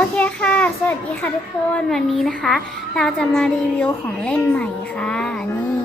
โอเคค่ะ สวัสดีค่ะทุกคน วันนี้นะคะ เราจะมารีวิวของเล่นใหม่ค่ะ นี่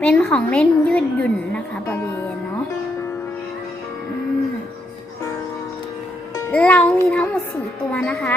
เป็นของเล่นยืดหยุ่นนะคะบาเบนเนาะเรามีทั้งหมดสี่ตัวนะคะ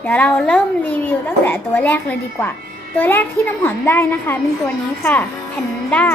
เดี๋ยวเราเริ่มรีวิวตั้งแต่ตัวแรกเลยดีกว่า ตัวแรกที่น้ำหอมได้นะคะ เป็นตัวนี้ค่ะแพนด้า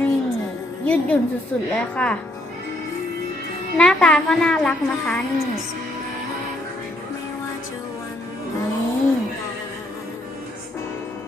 นี่ยืดหยุ่นสุดๆเลยค่ะ หน้าตาก็น่ารักนะคะนี่นี่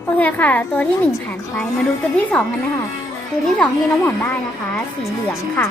โอเคค่ะ ตัวที่หนึ่งผ่านไปมาดูตัวที่สองกันนะคะตัวที่สองที่น้องหอมได้นะคะ สีเหลืองค่ะ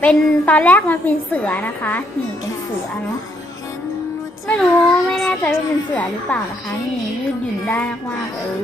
เป็นตอนแรกมันเป็นเสือนะคะ นี่เป็นเสือเนาะไม่รู้ไม่แน่ใจว่าเป็นเสือหรือเปล่านะคะนี่ยืดหยุ่นได้มากๆเลย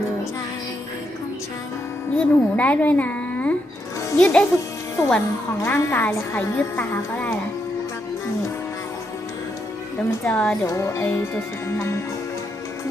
ยืดหูได้ด้วยนะ ยืดได้ทุก ส่วนของร่างกายเลยค่ะ ยืดตาก็ได้นะนี่เดี๋ยวมันจะเดี๋ยวไอตัวสีดำมันออก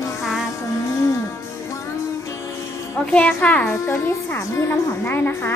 นี่ค่ะตัวนี้โอเคค่ะ ตัวที่สามที่น้ำหอมได้นะคะ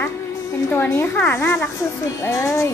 เป็นตัวนี้ค่ะน่ารักสุดๆเลย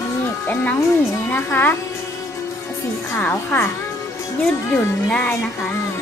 นี่เป็นน้องหมีนะคะ สีขาวค่ะ ยืดหยุ่นได้นะคะนี่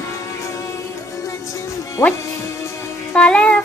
วัดตอนแรก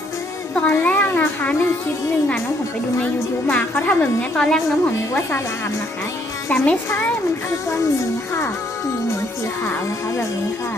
ตอนแรกนะคะในคลิปหนึ่งอะน้องผมไปดูใน YouTube มาเขาทำแบบนี้ตอนแรกน้องผมนึกว่าสลามนะคะ แต่ไม่ใช่มันคือตัวหมีค่ะหมีหมีสีขาวนะคะแบบนี้ค่ะ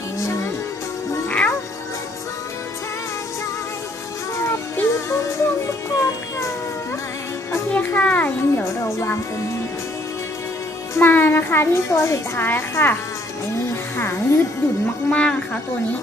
นี่เอ้าสวัสดีเพื่อนๆทุกคนค่ะโอเคค่ะงั้นเดี๋ยวเราวางตรงนี้มานะคะที่ตัวสุดท้ายค่ะนี่หางยืดหยุ่นมากๆนะคะตัวนี้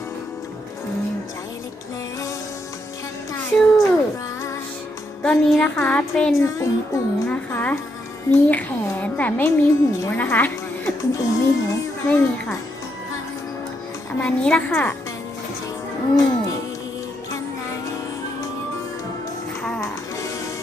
ตัวนี้นะคะเป็นอุ๋งอุ๋งนะคะ มีแขนแต่ไม่มีหูนะคะอุ๋งอุ๋งมีหูไม่มีค่ะประมาณนี้ละค่ะ อืมค่ะ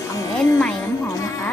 ของเล่นใหม่น้ำหอมนะคะ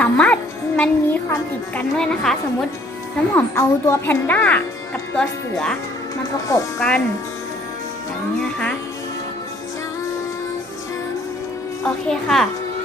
สามารถมันมีความติดกันด้วยนะคะ สมมติน้ำหอมเอาตัวแพนด้ากับตัวเสือมาประกบกันแบบนี้นะคะ โอเคค่ะ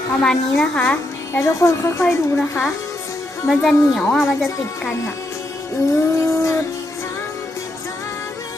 ประมาณนี้นะคะ แล้วทุกคนค่อยๆดูนะคะ มันจะเหนียวอะ มันจะติดกันอะอืด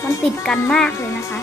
มันติดกันมากเลยนะคะ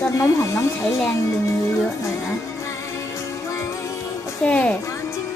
จนน้มหอมต้องใช้แรงดึงเยอะๆหน่อยนะ โอเค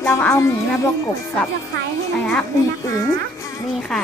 ลองเอาหมีมาประกบกับอะไรนะอุ๋งอุ๋งนี่ค่ะ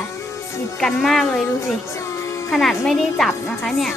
ติดกันมากเลยดูสิ ขนาดไม่ได้จับนะคะเนี่ย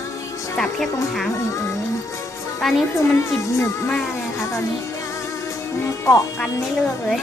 จับแค่ตรงหางอุ๋งอุ๋ง ตอนนี้คือมันติดหนึบมากเลยนะคะตอนนี้มันเกาะกันไม่เลิกเลย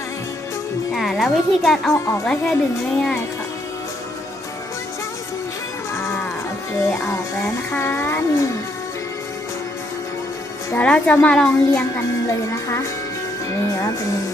อ่าแล้ววิธีการเอาออกก็แค่ดึงง่ายๆค่ะอ่าโอเคออกแล้วนะคะนี่เดี๋ยวเราจะมาลองเรียงกันเลยนะคะนี่ว่าเป็นยังไง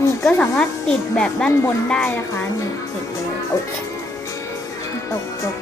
นี่ก็สามารถติดแบบด้านบนได้นะคะนี่ติดเลยโอ๊ยตกตก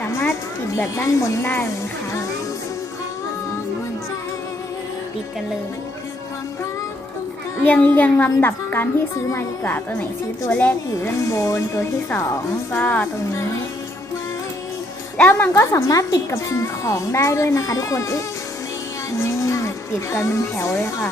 สามารถติดแบบด้านบนได้เลยนะคะ ติดกันเลย เรียงเรียงลำดับการที่ซื้อมาดีกว่าตัวไหนซื้อตัวแรกอยู่ด้านบนตัวที่สองก็ตรงนี้ แล้วมันก็สามารถติดกับสิ่งของได้ด้วยนะคะ ทุกคนอุ๊ยติดกันเป็นแถวเลยค่ะ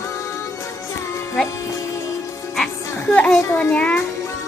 เฮ้ยอะคือไอ้ตัวเนี้ย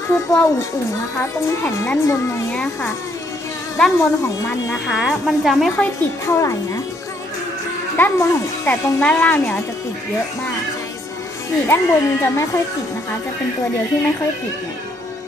คือตัวอุ่งๆนะคะ ตรงแผ่นด้านบนตรงเนี้ยค่ะ ด้านบนของมันนะคะ มันจะไม่ค่อยติดเท่าไหร่นะ ด้านบนของแต่ตรงด้านล่างเนี่ยจะติดเยอะมากนี่ด้านบนจะไม่ค่อยติดนะคะ จะเป็นตัวเดียวที่ไม่ค่อยติดเนี่ย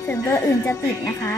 ส่วนตัวอื่นจะติดนะคะ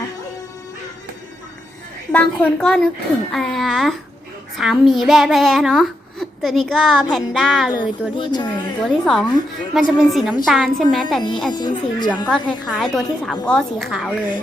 บางคนก็นึกถึงอะไรนะสามหมีแบแบเนาะ ตัวนี้ก็แพนด้าเลยตัวที่หนึ่งตัวที่สองมันจะเป็นสีน้ำตาลใช่ไหมแต่นี้อาจจะเป็นสีเหลืองก็คล้ายๆ ตัวที่สามก็สีขาวเลย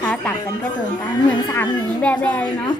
ค่ะต่างกันแค่ตัวกันเหมือนสามหมีแบแบเลยเนาะ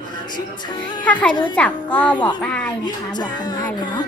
ถ้าใครรู้จักก็บอกได้นะคะบอกกันได้เลยเนาะ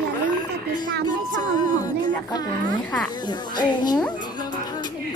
อย่าลืมกดติดตามให้ช่องของด้วยแล้วก็ตัวนี้ค่ะอุ๋งอุ๋ง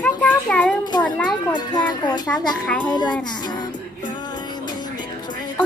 ถ้าชอบอย่าลืมกดไลค์กดแชร์กดซับสไครต์ให้ด้วยนะ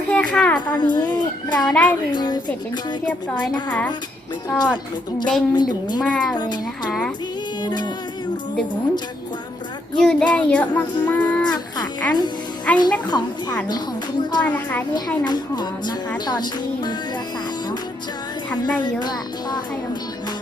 เคค่ะ ตอนนี้เราได้รีวิวเสร็จเป็นที่เรียบร้อยนะคะ ก็เด้งดึงมากเลยนะคะดึงยืดได้เยอะมากๆค่ะ อันอันนี้เป็นของขวัญของคุณพ่อนะคะ ที่ให้น้ำหอมนะคะ ตอนที่วิทยาศาสตร์เนาะที่ทำได้เยอะอะก็ให้น้ำหอมมา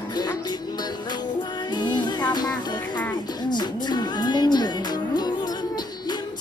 อบมากเลยค่ะดิ้งดิ้งดิ้งดิ้งดิ้ง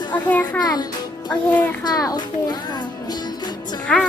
โอเคค่ะ โอเคค่ะ โอเคค่ะ ค่ะ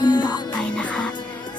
ลืมบอกไปนะคะ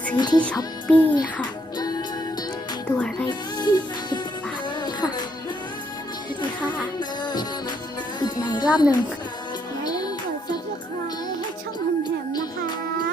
ซื้อที่ช้อปปี้ค่ะ ตัวอะไรที่สิบบาทค่ะสวัสดีค่ะปิดใหม่รอบหนึ่ง